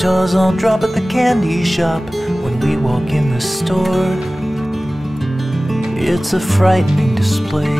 Jaws all drop at the candy shop when we walk in the store. It's a frightening display.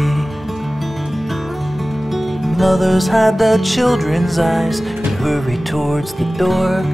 Mothers hide their children's eyes and hurry towards the door.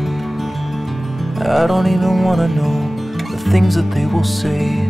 I don't even want to know the things that they will say,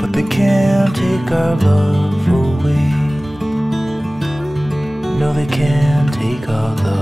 but they can't take our love away. No, they can't take our love.